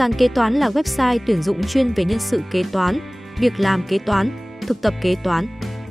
Sàn kế toán là website tuyển dụng chuyên về nhân sự kế toán, việc làm kế toán, thực tập kế toán.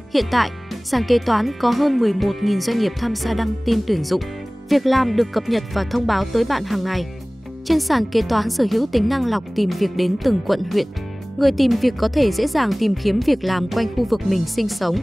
Hiện tại, sàn kế toán có hơn 11.000 doanh nghiệp tham gia đăng tin tuyển dụng. Việc làm được cập nhật và thông báo tới bạn hàng ngày. Trên sàn kế toán sở hữu tính năng lọc tìm việc đến từng quận huyện. Người tìm việc có thể dễ dàng tìm kiếm việc làm quanh khu vực mình sinh sống.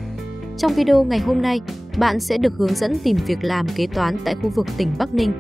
Trong video ngày hôm nay, bạn sẽ được hướng dẫn tìm việc làm kế toán tại khu vực tỉnh Bắc Ninh.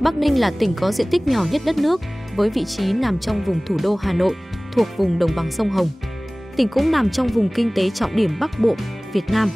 Bắc Ninh là tỉnh có diện tích nhỏ nhất đất nước, với vị trí nằm trong vùng thủ đô Hà Nội, thuộc vùng đồng bằng sông Hồng. Tỉnh cũng nằm trong vùng kinh tế trọng điểm Bắc Bộ, Việt Nam.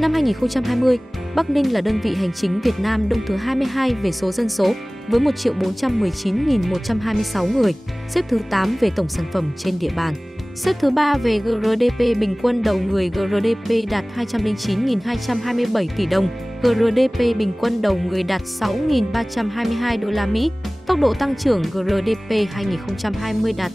Năm 2020, Bắc Ninh là đơn vị hành chính Việt Nam đông thứ 22 về số dân số, với 1.419.126 người, xếp thứ 8 về tổng sản phẩm trên địa bàn. Xếp thứ 3 về GRDP bình quân đầu người GRDP đạt 209.227 tỷ đồng, GRDP bình quân đầu người đạt 6.322 đô la Mỹ. Tốc độ tăng trưởng GRDP 2020 đạt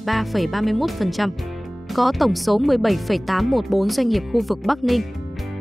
3,31%. Có tổng số 17,814 doanh nghiệp khu vực Bắc Ninh.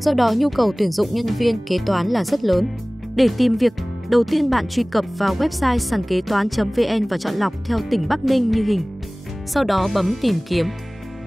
Do đó nhu cầu tuyển dụng nhân viên kế toán là rất lớn. Để tìm việc, đầu tiên bạn truy cập vào website sàn kế toán.vn và chọn lọc theo tỉnh Bắc Ninh như hình. Sau đó bấm tìm kiếm.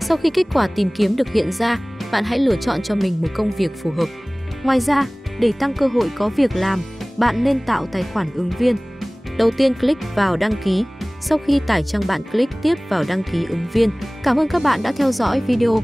Sau khi kết quả tìm kiếm được hiện ra, bạn hãy lựa chọn cho mình một công việc phù hợp. Ngoài ra, để tăng cơ hội có việc làm, bạn nên tạo tài khoản ứng viên. Đầu tiên click vào đăng ký. Sau khi tải trang bạn click tiếp vào đăng ký ứng viên. Cảm ơn các bạn đã theo dõi video.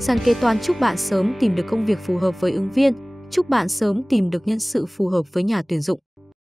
Sàn kế toán chúc bạn sớm tìm được công việc phù hợp với ứng viên. Chúc bạn sớm tìm được nhân sự phù hợp với nhà tuyển dụng.